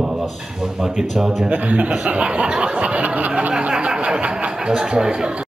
lost one of my guitar gently. Let's try again.